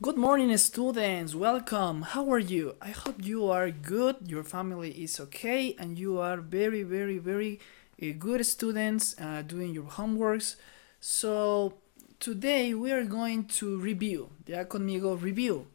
Good morning, students. Welcome. How are you? I hope you are good, your family is okay, and you are very, very, very uh, good students uh, doing your homeworks. So, today we are going to review. Diga conmigo, review.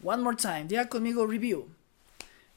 One more time. Diga conmigo, review.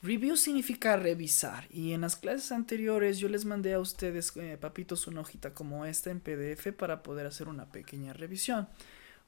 Review significa revisar. Y en las clases anteriores yo les mandé a ustedes, eh, papitos, una hojita como esta en PDF para poder hacer una pequeña revisión.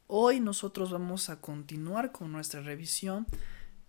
Hoy nosotros vamos a continuar con nuestra revisión,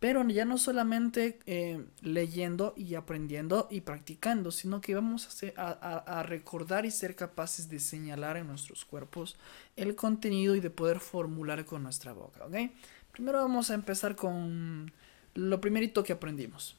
pero ya no solamente eh, leyendo y aprendiendo y practicando, sino que vamos a, recordar y ser capaces de señalar en nuestros cuerpos el contenido y de poder formular con nuestra boca. ¿ok? Primero vamos a empezar con lo primerito que aprendimos.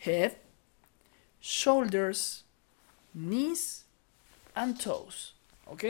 Head, shoulders, knees and toes. ¿Ok?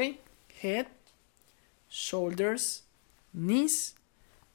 Head, shoulders, knees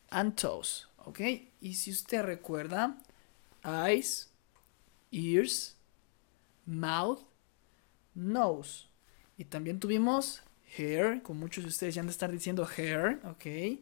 and toes. ¿Ok? Y si usted recuerda, eyes, ears, mouth, nose. Y también tuvimos hair, como muchos de ustedes ya han de estar diciendo hair, ¿ok?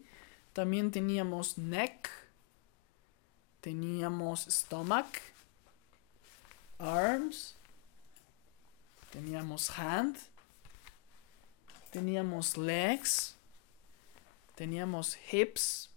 También teníamos neck, teníamos stomach, arms, teníamos hand, teníamos legs, Teníamos hips.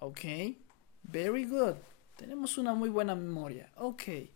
Ok. Very good. Tenemos una muy buena memoria. Ok.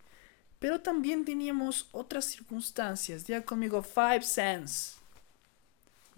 Pero también teníamos otras circunstancias. Ya conmigo, five cents.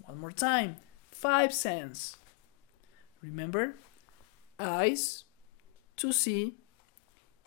One more time. Five cents. Remember? Eyes to see,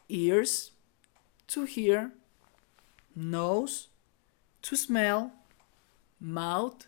ears to hear, nose to smell, mouth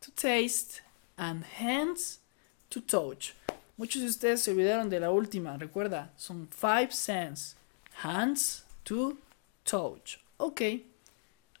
to taste, and hands to touch. Muchos de ustedes se olvidaron de la última, recuerda, son five cents. Hands to touch. Ok,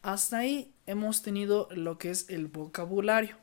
hasta ahí hemos tenido lo que es el vocabulario.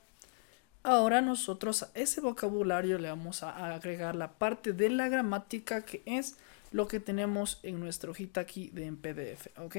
Ahora nosotros a ese vocabulario le vamos a agregar la parte de la gramática que es lo que tenemos en nuestra hojita aquí de en PDF, ¿ok?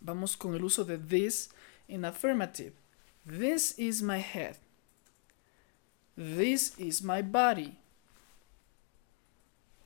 Vamos con el uso de this en affirmative. This is my head. This is my body.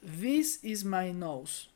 This is my nose.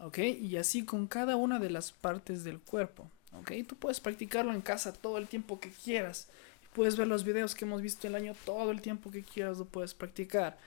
¿Ok? Y así con cada una de las partes del cuerpo. ¿Ok? Tú puedes practicarlo en casa todo el tiempo que quieras. Puedes ver los videos que hemos visto el año todo el tiempo que quieras lo puedes practicar.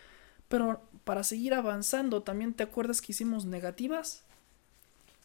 Pero para seguir avanzando, ¿también te acuerdas que hicimos negativas?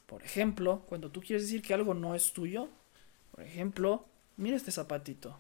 Por ejemplo, cuando tú quieres decir que algo no es tuyo. Por ejemplo, mira este zapatito.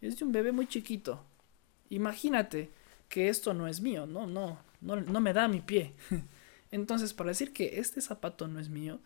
Es de un bebé muy chiquito. Imagínate que esto no es mío, no, no, no, me da mi pie. Entonces, para decir que este zapato no es mío,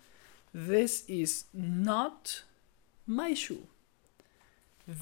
this is not my shoe.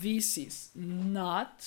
This is not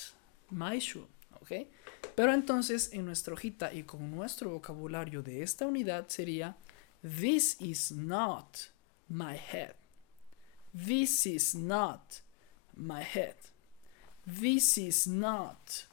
my shoe. ¿Ok? Pero entonces en nuestra hojita y con nuestro vocabulario de esta unidad sería This is not my head. This is not my head. This is not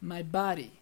my body.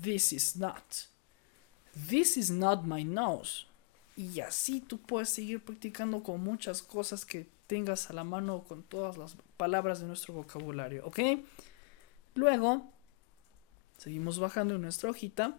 This is not. This is not my nose. Y así tú puedes seguir practicando con muchas cosas que tengas a la mano con todas las palabras de nuestro vocabulario, ¿ok? Luego, seguimos bajando en nuestra hojita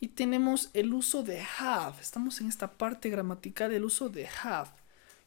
y tenemos el uso de have. Estamos en esta parte gramatical del uso de have.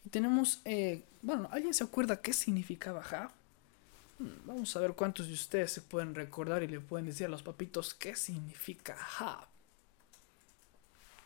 Y tenemos, eh, bueno, ¿alguien se acuerda qué significaba have? Vamos a ver cuántos de ustedes se pueden recordar y le pueden decir a los papitos qué significa have.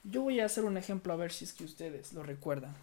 Yo voy a hacer un ejemplo a ver si es que ustedes lo recuerdan.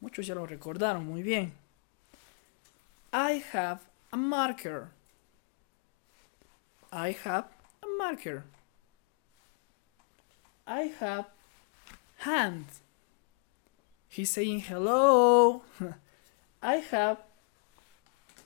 Muchos ya lo recordaron muy bien. I have a marker. I have a marker. I have hand. He's saying hello. I have.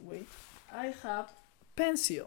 Wait. I have pencil.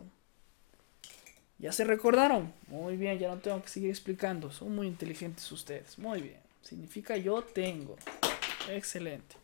¿Ya se recordaron? Muy bien, ya no tengo que seguir explicando. Son muy inteligentes ustedes. Muy bien. Significa yo tengo. Excelente.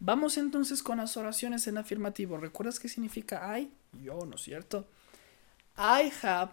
Vamos entonces con las oraciones en afirmativo. ¿Recuerdas qué significa I? Yo, ¿no es cierto? I have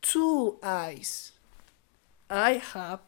two eyes. I have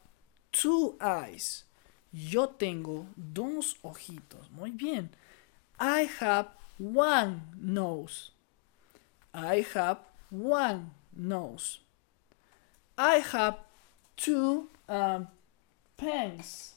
two eyes. Yo tengo dos ojitos. Muy bien. I have one nose. I have one nose. I have two um, pens.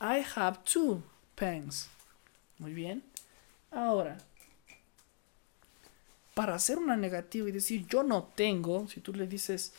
I have two pens. Muy bien. Ahora, para hacer una negativa y decir yo no tengo, si tú le dices,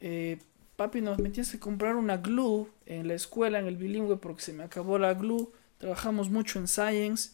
eh, papi, nos me tienes que comprar una glue en la escuela, en el bilingüe, porque se me acabó la glue. Trabajamos mucho en science,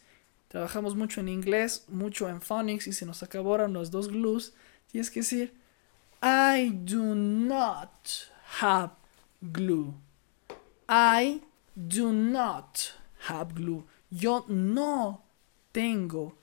trabajamos mucho en inglés, mucho en phonics y se nos acabaron los dos glues. Tienes que decir, I do not have glue. I do not have glue. Yo no tengo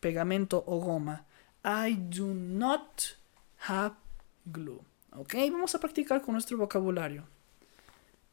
pegamento o goma. I do not have glue. Ok, vamos a practicar con nuestro vocabulario.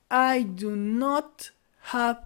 I do not have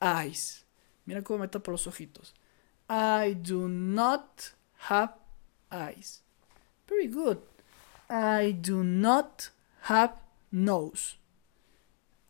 eyes. Mira cómo me tapo los ojitos. I do not have eyes. Very good. I do not have nose.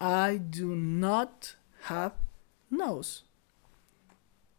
I do not have nose.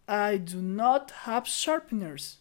I do not have sharpeners.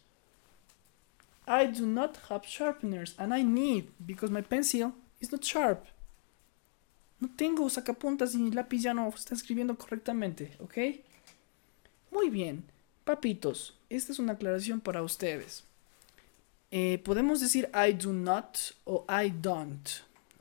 I do not have sharpeners and I need because my pencil is not sharp. No tengo sacapuntas y mi lápiz ya no está escribiendo correctamente, ¿ok? Muy bien, papitos, esta es una aclaración para ustedes. Eh, podemos decir I do not o I don't,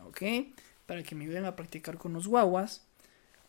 ¿ok? Para que me ayuden a practicar con los guaguas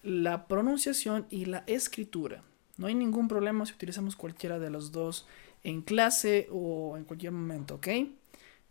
la pronunciación y la escritura. No hay ningún problema si utilizamos cualquiera de los dos en clase o en cualquier momento, ¿ok?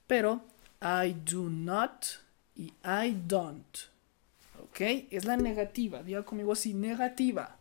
Pero I do not y I don't, ¿ok? Es la negativa, diga conmigo así, negativa.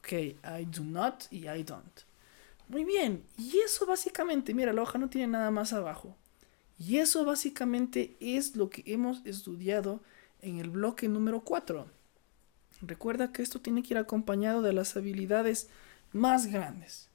Ok, I do not y I don't. Muy bien, y eso básicamente, mira, la hoja no tiene nada más abajo. Y eso básicamente es lo que hemos estudiado en el bloque número 4. Recuerda que esto tiene que ir acompañado de las habilidades más grandes.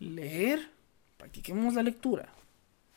Leer, practiquemos la lectura.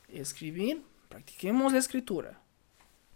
Escribir, practiquemos la escritura.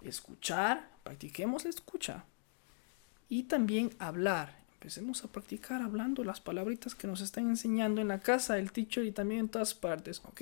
Escuchar, practiquemos la escucha. Y también hablar. Empecemos a practicar hablando las palabritas que nos están enseñando en la casa, el teacher y también en todas partes, ¿ok?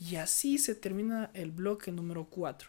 Y así se termina el bloque número 4.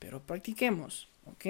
Pero practiquemos, ¿ok?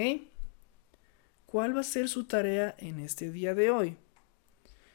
¿Cuál va a ser su tarea en este día de hoy?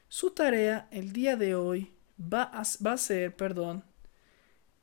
Su tarea el día de hoy va a, ser, perdón,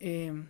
em,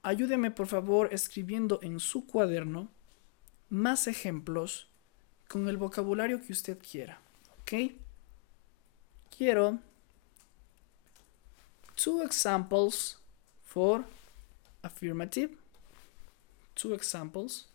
ayúdeme por favor escribiendo en su cuaderno más ejemplos con el vocabulario que usted quiera. ¿Ok? Quiero two examples for affirmative, two examples,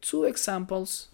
two examples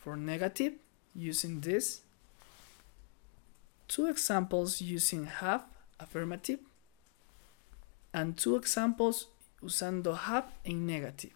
for negative using this two examples using have affirmative and two examples usando have en negative.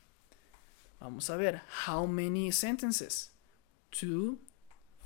Vamos a ver, how many sentences? Two,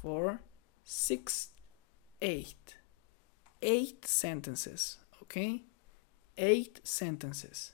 four, six, eight. Eight sentences, okay? Eight sentences.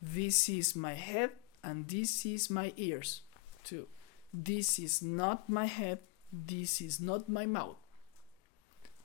This is my head and this is my ears. Two. This is not my head, this is not my mouth.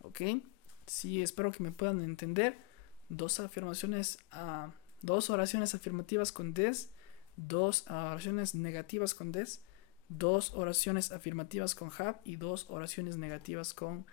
¿Ok? Sí, espero que me puedan entender. Dos afirmaciones, uh, dos oraciones afirmativas con des, dos oraciones negativas con des, dos oraciones afirmativas con have y dos oraciones negativas con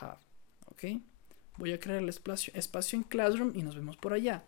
have. ¿Ok? Voy a crear el espacio, espacio en Classroom y nos vemos por allá.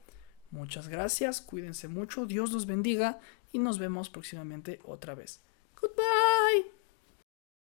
Muchas gracias, cuídense mucho, Dios los bendiga y nos vemos próximamente otra vez. Goodbye.